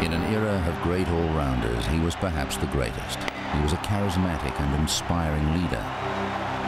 In an era of great all-rounders, he was perhaps the greatest. He was a charismatic and inspiring leader.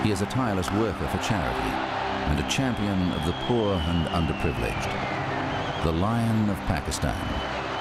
He is a tireless worker for charity and a champion of the poor and underprivileged. The Lion of Pakistan,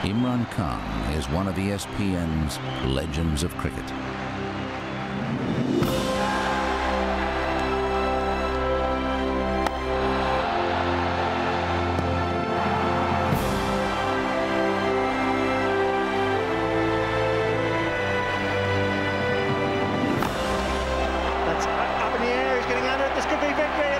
Imran Khan, is one of ESPN's legends of cricket.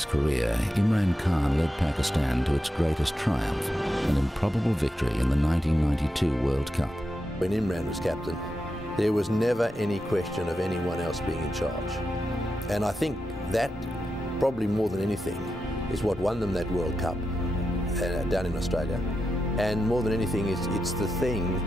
His career, Imran Khan led Pakistan to its greatest triumph, an improbable victory in the 1992 World Cup. When Imran was captain, there was never any question of anyone else being in charge. And I think that, probably more than anything, is what won them that World Cup uh, down in Australia. And more than anything, it's, it's the thing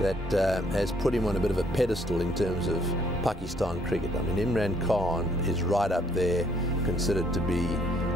that uh, has put him on a bit of a pedestal in terms of Pakistan cricket. I mean, Imran Khan is right up there, considered to be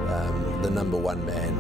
um, the number one man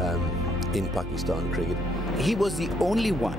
um, in Pakistan cricket. He was the only one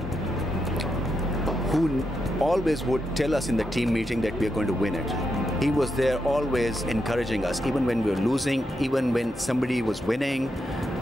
who always would tell us in the team meeting that we are going to win it. He was there always encouraging us, even when we were losing, even when somebody was winning.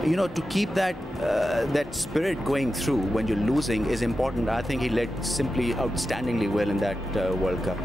You know, to keep that uh, that spirit going through when you're losing is important. I think he led simply outstandingly well in that uh, World Cup.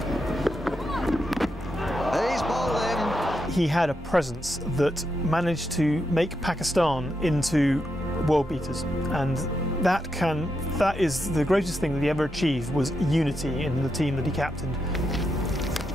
He's bowled. He had a presence that managed to make Pakistan into world beaters, and that can that is the greatest thing that he ever achieved was unity in the team that he captained.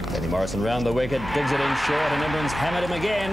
Danny Morrison round the wicket, digs it in short, and Imran's hammered him again.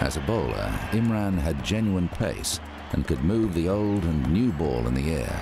As a bowler, Imran had genuine pace and could move the old and new ball in the air.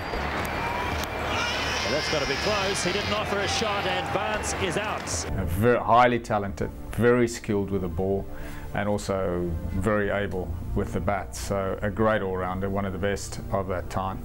Well, that's got to be close. He didn't offer a shot, and Barnes is out. Very highly talented, very skilled with the ball, and also very able with the bat. So a great all-rounder, one of the best of that time.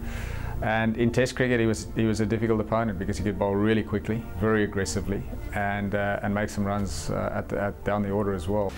And in Test cricket, he was he was a difficult opponent because he could bowl really quickly, very aggressively, and uh, and make some runs uh, at, the, at down the order as well.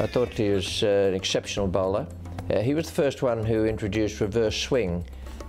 I thought he was uh, an exceptional bowler. Uh, he was the first one who introduced reverse swing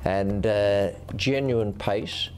and uh, genuine pace.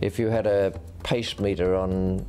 If you had a pace meter on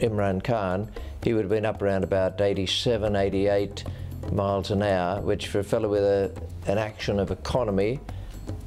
Imran Khan, he would have been up around about 87, 88 miles an hour, which for a fellow with a, an action of economy,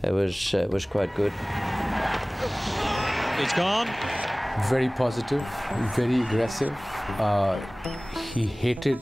it was, uh, was quite good. It's gone. very positive, very aggressive. Uh, he hated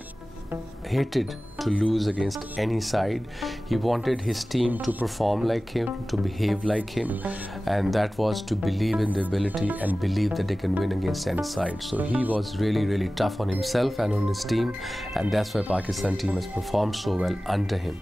hated to lose against any side. He wanted his team to perform like him, to behave like him, and that was to believe in the ability and believe that they can win against any side. So he was really, really tough on himself and on his team, and that's why Pakistan team has performed so well under him.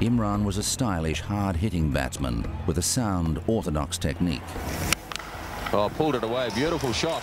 Imran was a stylish, hard-hitting batsman with a sound, orthodox technique. Oh, pulled it away. Beautiful shot.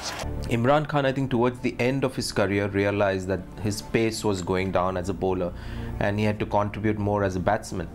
Imran Khan, I think, towards the end of his career, realized that his pace was going down as a bowler and he had to contribute more as a batsman.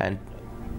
And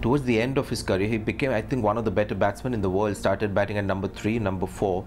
towards the end of his career, he became, I think, one of the better batsmen in the world. Started batting at number three, number four.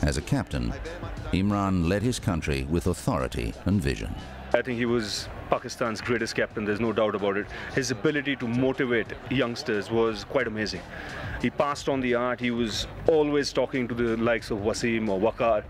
As a captain, Imran led his country with authority and vision. I think he was Pakistan's greatest captain, there's no doubt about it. His ability to motivate youngsters was quite amazing. He passed on the art, he was always talking to the likes of Wasim or Waqar.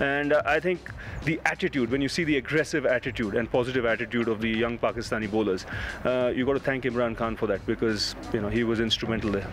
And uh, I think the attitude, when you see the aggressive attitude and positive attitude of the young Pakistani bowlers, uh, you got to thank Imran Khan for that because you know he was instrumental there.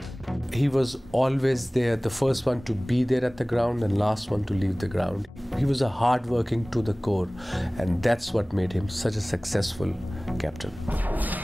He was always there, the first one to be there at the ground and last one to leave the ground. He was a hard working to the core, and that's what made him such a successful captain.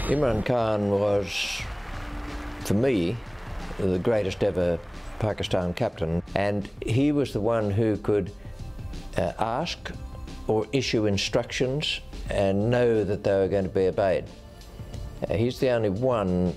Imran Khan was, for me, the greatest ever Pakistan captain, and he was the one who could uh, ask or issue instructions and know that they were going to be obeyed. Uh, he's the only one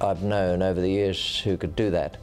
I've known over the years who could do that.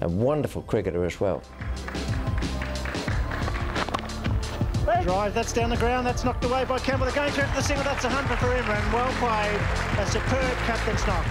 A wonderful cricketer as well. Drive, that's down the ground, that's knocked away by Campbell. They're going through the single, that's a hundred for Imran. Well played, a superb captain's knock.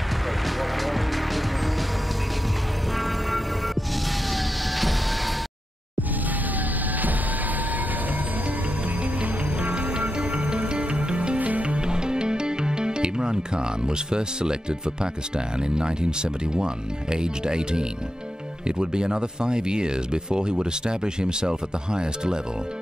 Imran Khan was first selected for Pakistan in 1971, aged 18. It would be another five years before he would establish himself at the highest level.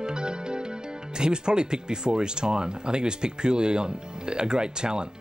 He was probably picked before his time. I think he was picked purely on a great talent,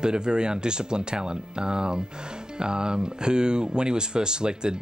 but a very undisciplined talent, um, um, who, when he was first selected,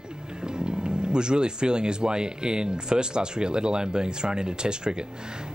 was really feeling his way in first class cricket, let alone being thrown into Test cricket.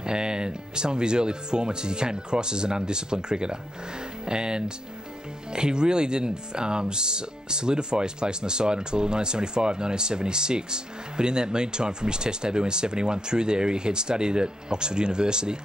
And some of his early performances, he came across as an undisciplined cricketer. And he really didn't um, solidify his place in the side until 1975, 1976. But in that meantime, from his Test debut in 71 through there, he had studied at Oxford University.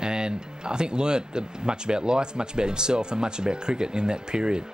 And I think learnt much about life, much about himself, and much about cricket in that period.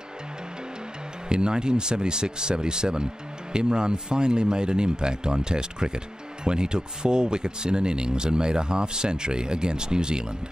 In 1976-77, Imran finally made an impact on Test cricket when he took four wickets in an innings and made a half century against New Zealand.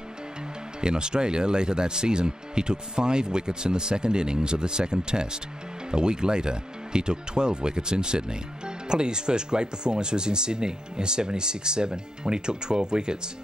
In Australia later that season, he took five wickets in the second innings of the second Test. A week later, he took 12 wickets in Sydney. Probably his first great performance was in Sydney in 76-7 when he took 12 wickets.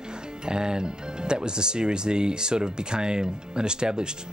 And that was the series that he sort of became an established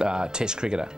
uh, Test cricketer.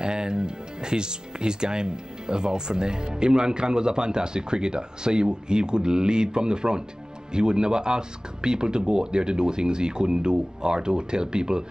And his, his game evolved from there. Imran Khan was a fantastic cricketer, so he, he could lead from the front. He would never ask people to go out there to do things he couldn't do or to tell people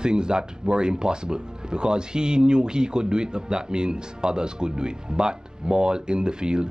things that were impossible because he knew he could do it that means others could do it. Bat, ball in the field,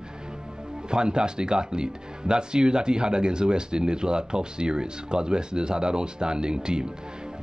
fantastic athlete. That series that he had against the West Indies was a tough series because West Indies had an outstanding team.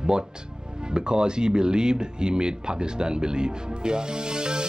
But because he believed, he made Pakistan believe. Yeah.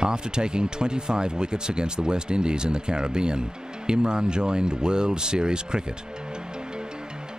After taking 25 wickets against the West Indies in the Caribbean, Imran joined World Series cricket.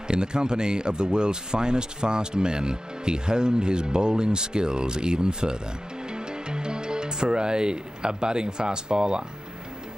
In the company of the world's finest fast men, he honed his bowling skills even further. For a, a budding fast bowler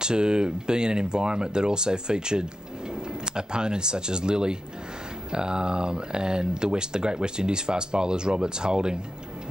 to be in an environment that also featured opponents such as Lillee um, and the, West, the great West Indies fast bowlers Roberts, Holding,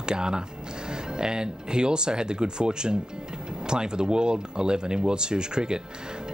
Garner, and he also had the good fortune playing for the World 11 in World Series cricket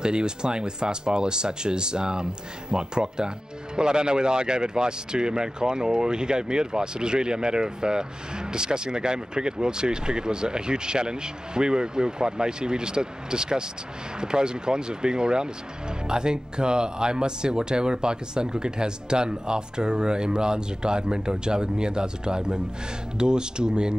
that he was playing with fast bowlers such as um, Mike Procter. Well, I don't know whether I gave advice to Imran Khan or he gave me advice. It was really a matter of uh, discussing the game of cricket. World Series cricket was a, a, huge challenge. We were, we were quite matey. We just uh, discussed the pros and cons of being all-rounders. I think uh, I must say whatever Pakistan cricket has done after uh, Imran's retirement or Javed Miandad's retirement, those two main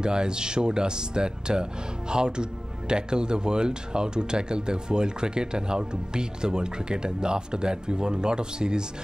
guys showed us that uh, how to tackle the world, how to tackle the world cricket, and how to beat the world cricket. And after that, we won a lot of series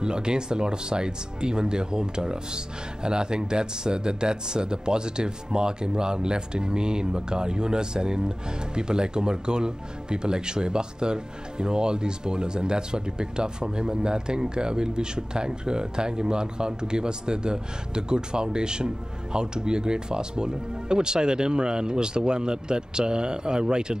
against a lot of sides, even their home turfs. And I think that's uh, that that's uh, the positive mark Imran left in me, in Waqar Younis, and in people like Umar Gul, people like Shoaib Akhtar, you know, all these bowlers. And that's what we picked up from him. And I think uh, we'll, we should thank uh, thank Imran Khan to give us the, the, the good foundation how to be a great fast bowler. I would say that Imran was the one that, that uh, I rated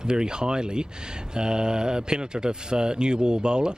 very highly. Uh, a penetrative new ball bowler.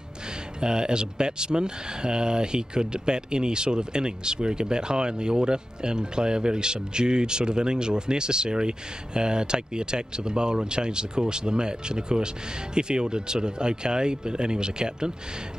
As a batsman, uh, he could bat any sort of innings where he could bat high in the order and play a very subdued sort of innings, or if necessary, uh, take the attack to the bowler and change the course of the match. And of course, he fielded sort of okay, but, and he was a captain.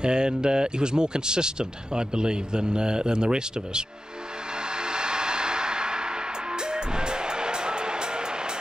And he was more consistent, I believe, than, than the rest of us.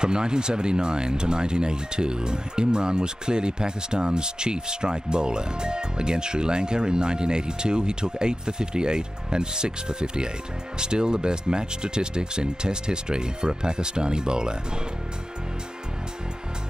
From 1979 to 1982, Imran was clearly Pakistan's chief strike bowler. Against Sri Lanka in 1982, he took 8 for 58 and 6 for 58. Still the best match statistics in Test history for a Pakistani bowler.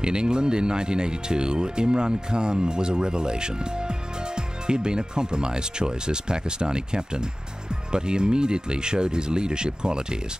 In England in 1982, Imran Khan was a revelation. He had been a compromised choice as Pakistani captain, but he immediately showed his leadership qualities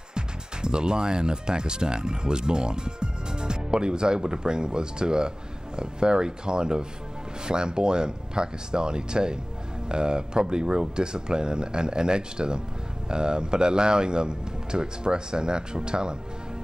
the Lion of Pakistan was born. What he was able to bring was to a, a very kind of flamboyant Pakistani team, uh, probably real discipline and, and, and edge to them, um, but allowing them to express their natural talent.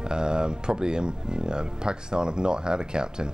Um, probably in, you know, Pakistan have not had a captain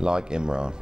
like Imran,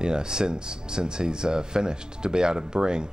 you know, since since he's uh, finished, to be able to bring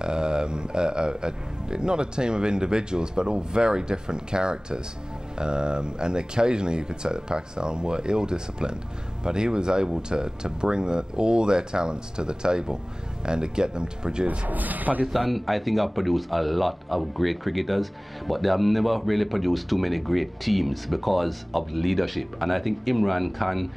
um, a, a, a, not a team of individuals, but all very different characters. Um, and occasionally you could say that Pakistan were ill-disciplined, but he was able to, to bring the, all their talents to the table and to get them to produce. Pakistan, I think, have produced a lot of great cricketers, but they have never really produced too many great teams because of leadership. And I think Imran Khan,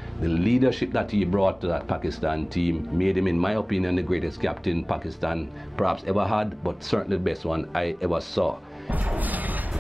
the leadership that he brought to that Pakistan team, made him, in my opinion, the greatest captain Pakistan perhaps ever had, but certainly the best one I ever saw.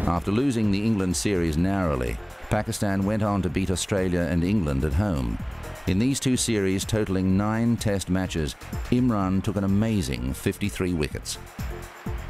After losing the England series narrowly, Pakistan went on to beat Australia and England at home. In these two series, totaling nine test matches, Imran took an amazing 53 wickets.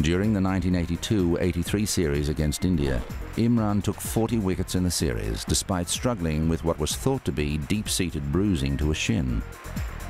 During the 1982-83 series against India, Imran took 40 wickets in the series, despite struggling with what was thought to be deep-seated bruising to a shin.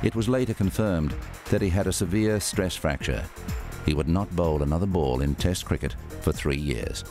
It was later confirmed that he had a severe stress fracture he would not bowl another ball in Test cricket for three years.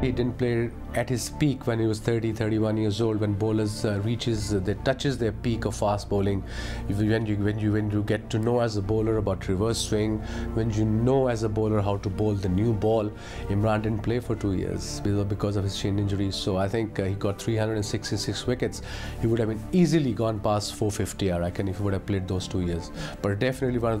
He didn't play at his peak when he was 30, 31 years old. When bowlers uh, reaches, uh, they touches their peak of fast bowling. When you when you when you get to know as a bowler about reverse swing, when you know as a bowler how to bowl the new ball, Imran didn't play for two years because of his shin injuries. So I think uh, he got 366 wickets. He would have been easily gone past 450, I reckon, if he would have played those two years. But definitely one of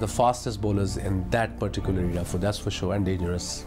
the fastest bowlers in that particular that's for sure, and dangerous.